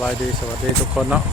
บายดีสวัสดีทุกคนเนาะ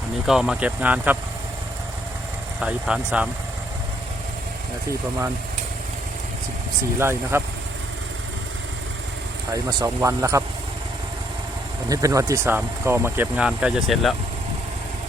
วันนี้ก็มาเก็บงานครับไถผ่านสามเนื้อที่ประมาณ 14 ไร่นะครับไถมา 2 วันแล้วครับ วันนี้เป็นวันที่ 3 ก็มาเก็บงานใกล้จะเสร็จแล้ว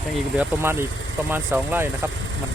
ยังอีกเหลือประมาณอีกประมาณ 2 ไร่นะครับ มัน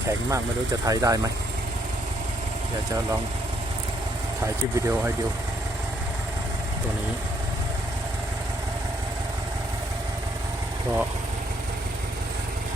แข็งมากไม่รู้จะไถได้ไหมเดี๋ยวจะลองถ่ายคลิปวิดีโอให้ดูตัวนี้ ก็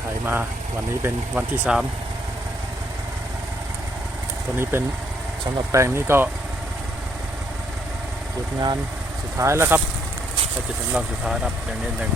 ถ่ายมาวันนี้เป็นวันที่สามตัวนี้เป็นสำหรับแปลงนี้ก็หยุดงานสุดท้ายแล้วครับก็จะถึงรอบสุดท้ายครับอย่างนี้หนึ่ง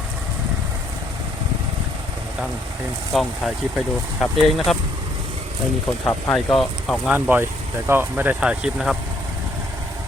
ตั้งเพลงกล้องถ่ายคลิปให้ดูขับเองนะครับไม่มีคนขับให้ก็ออกงานบ่อย แต่ก็ไม่ได้ถ่ายคลิปนะครับ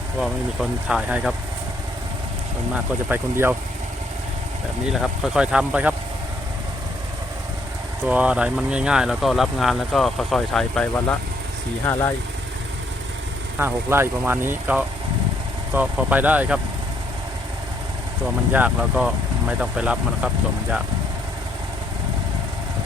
เพราะไม่มีคนถ่ายให้ครับส่วนมากก็จะไปคนเดียว แบบนี้แหละครับ ค่อยๆทำไปครับ ตัวไหนมันง่าย ๆ แล้วก็รับงานแล้วก็ค่อยๆถ่ายไปวันละสี่ห้าไร่ห้าหกไร่ประมาณนี้ก็ก็พอไปได้ครับ ตัวมันยากแล้วก็ไม่ต้องไปรับมันครับ ตัวมันยาก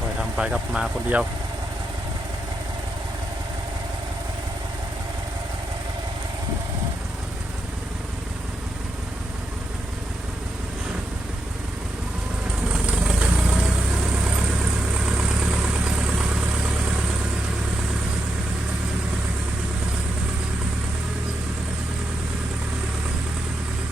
ค่อยๆทำไปครับมาคนเดียว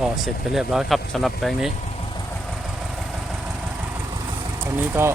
ก็เสร็จไปเรียบร้อยครับสำหรับแปลงนี้ ตอนนี้ก็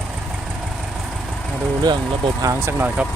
มาดูเรื่องระบบหางสักหน่อยครับ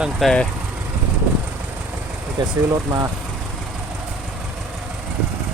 ตั้งแต่ตั้งแต่ซื้อรถมา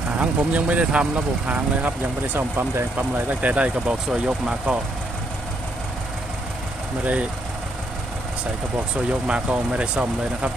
หางผมยังไม่ได้ทำระบบหางเลยครับ ยังไม่ได้ซ่อมปั๊มแดงปั๊มอะไรตั้งแต่ได้กระบอกซวยยกมาก็ไม่ได้ใส่กระบอกซวยยกมาก็ไม่ได้ซ่อมเลยนะครับ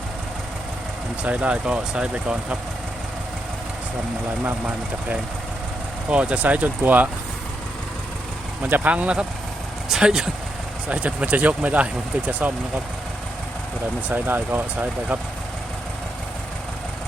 ผมใช้ได้ก็ใช้ไปก่อนครับ ทำอะไรมากมายมันจะแพง ก็จะใช้จนกลัว มันจะพังนะครับ ใช้จนใช้จนมันจะยกไม่ได้ผมถึงจะซ่อมนะครับอะไรมันใช้ได้ก็ใช้ไปครับ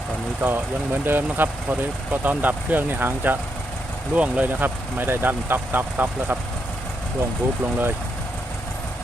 ตอนนี้ก็ยังเหมือนเดิมนะครับพอดีก็ตอนดับเครื่องนี่หางจะล่วงเลยนะครับ ไม่ได้ดันตับตับตับแล้วครับล่วงปุ๊บลงเลย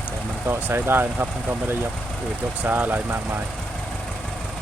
แต่มันก็ใช้ได้นะครับมันก็ไม่ได้ยกอืดยกซาอะไรมากมาย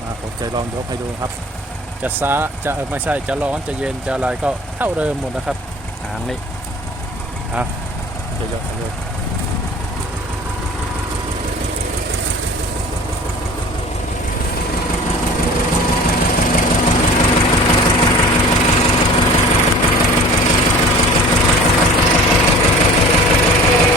มาผมจะลองยกให้ดูครับ จะซ้าจะไม่ใช่จะร้อนจะเย็นจะอะไรก็เท่าเดิมหมดนะครับหางนี่อะจะยกให้ดู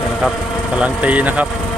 นี่นะครับกำลังตีนะครับ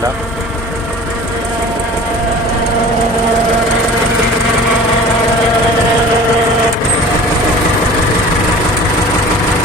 สุดแล้ว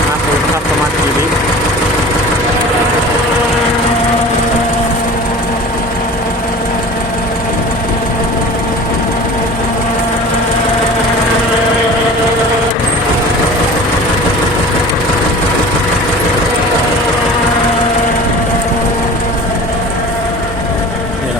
ครับผมครับประมาณกี่ลิตร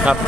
นะครับ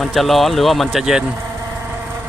มันจะร้อนหรือว่ามันจะเย็น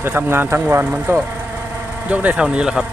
จะทำงานทั้งวันมันก็ยกได้เท่านี้แหละครับ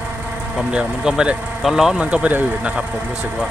ความเร็วมันก็ไม่ได้ตอนร้อนมันก็ไม่ได้อืดนะครับ ผมรู้สึกว่า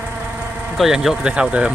มันก็ยังยกได้เท่าเดิม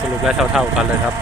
สรุปได้เท่า ๆกันเลยครับ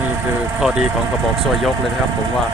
นี่คือข้อดีของกระบอกส่ยกเลยนะครับ ผมว่า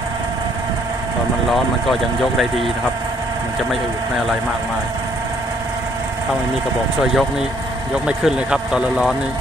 ตอนมันร้อนมันก็ยังยกได้ดีนะครับ จะไม่อืดไม่อะไรมากมาย ถ้าไม่มีกระบอกช่วยยกนี่ยกไม่ขึ้นเลยครับ ตอนร้อนๆนี่